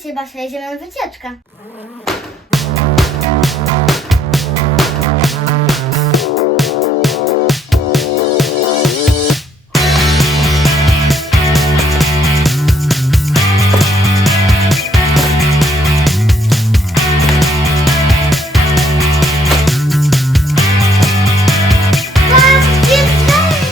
Chodźcie, Basia, jedziemy na wycieczkę.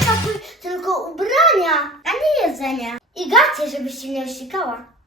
Tak, tylko ubrania, a nie jedzenie. I gacie, żebyś się nie osikała.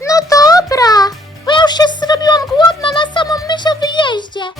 No dobra, bo ja już się zrobiłam głodna na samą myśl o wyjeździe.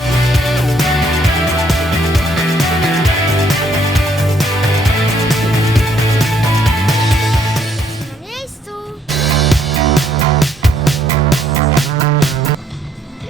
Miejscu.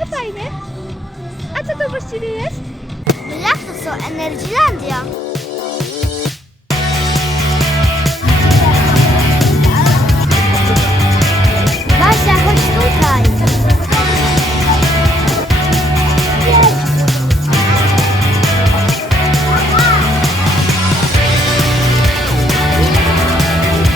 No fajnie. A co to właściwie jest? Jak to co? Energylandia.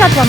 Pewno na to siadłam.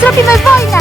Zrobimy wojnę!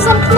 zamknęła.